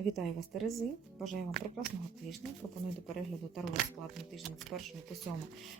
Вітаю вас, Терези! Бажаю вам прекрасного тижня. Пропоную до перегляду таро розклад на тиждень з 1 по 7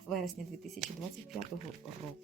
вересня 2025 року.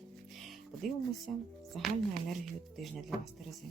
Подивимося загальну енергію тижня для вас, Терези.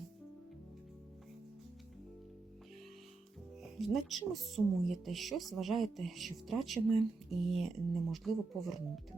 Над чимось сумуєте, щось вважаєте, що втрачене і неможливо повернути.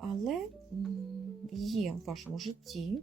Але є в вашому житті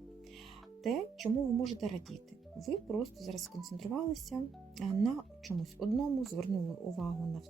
те, чому ви можете радіти. Ви просто зараз сконцентрувалися на чомусь одному, звернули увагу на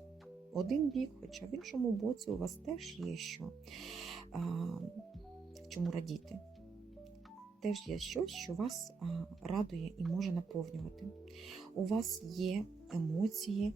один бік, хоча в іншому боці у вас теж є що а, чому радіти. Теж є щось, що вас радує і може наповнювати. У вас є емоції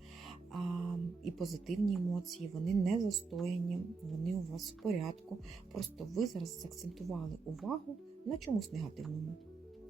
а, і позитивні емоції, вони не застояні, вони у вас в порядку. Просто ви зараз заакцентували увагу на чомусь негативному.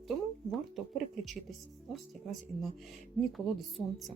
Тому варто переключитись, ось якраз і на дні колоди сонця,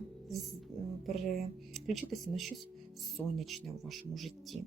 е, переключитися на щось сонячне у вашому житті.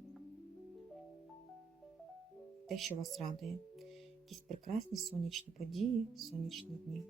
Те, що вас радує. Якісь прекрасні сонячні події, сонячні дні.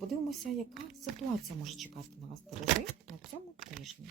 Подивимося, яка ситуація може чекати на вас, Терези, на цьому тижні.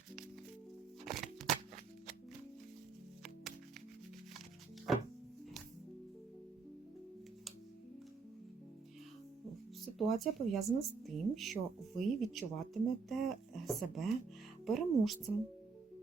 Ситуація пов'язана з тим, що ви відчуватимете е, себе переможцем.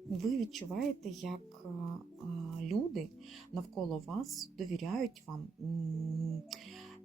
Ви відчуваєте, як е, е, люди навколо вас довіряють вам,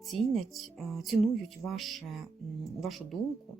цінять, цінують ваше, вашу думку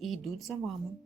і йдуть за вами.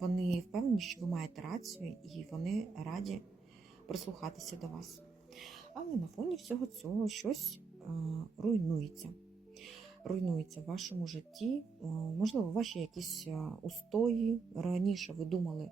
Вони впевнені, що ви маєте рацію, і вони раді прислухатися до вас. Але на фоні всього цього щось руйнується. Руйнується в вашому житті, Е, можливо, ваші якісь е, устої. Раніше ви думали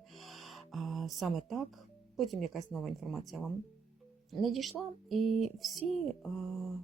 саме так, потім якась нова інформація вам надійшла, і всі е,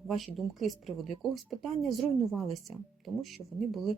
ваші думки з приводу якогось питання зруйнувалися, тому що вони були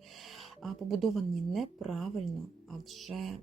побудовані неправильно, адже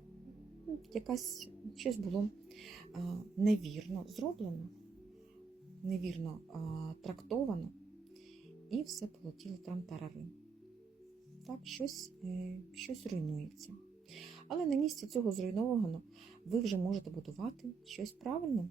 ну, якась щось було невірно зроблено, невірно трактовано, і все полетіло трамтарари. Так, щось, е, щось руйнується. Але на місці цього зруйнованого ви вже можете будувати щось правильне,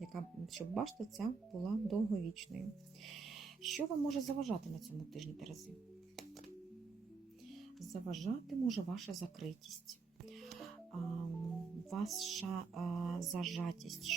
яка, щоб башта ця була довговічною. Що вам може заважати на цьому тижні, Терези? Заважати може ваша закритість, ваша зажатість.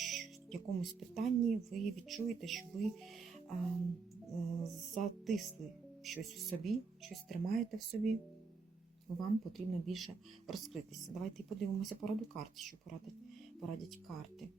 В якомусь питанні ви відчуєте, що ви а, е, затисли щось в собі, щось тримаєте в собі. Вам потрібно більше розкритися. Давайте подивимося пораду карт, що порадять, порадять карти.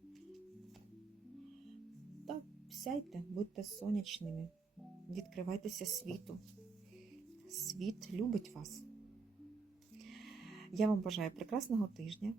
Так, сяйте, будьте сонячними, відкривайтеся світу. Світ любить вас. Я вам бажаю прекрасного тижня.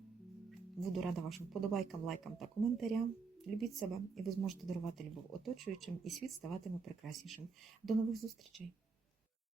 Буду рада вашим подобайкам, лайкам та коментарям. Любіть себе, і ви зможете дарувати любов оточуючим, і світ ставатиме прекраснішим. До нових зустрічей!